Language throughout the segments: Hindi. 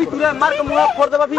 अभी तुरे मार के मुँह फोड़ देबा भी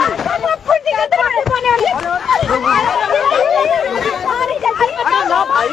अरे ना भाई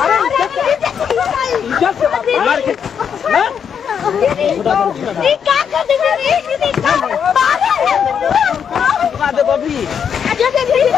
अरे इज़्ज़त से बात कर, मार के ना मार देबा भी दे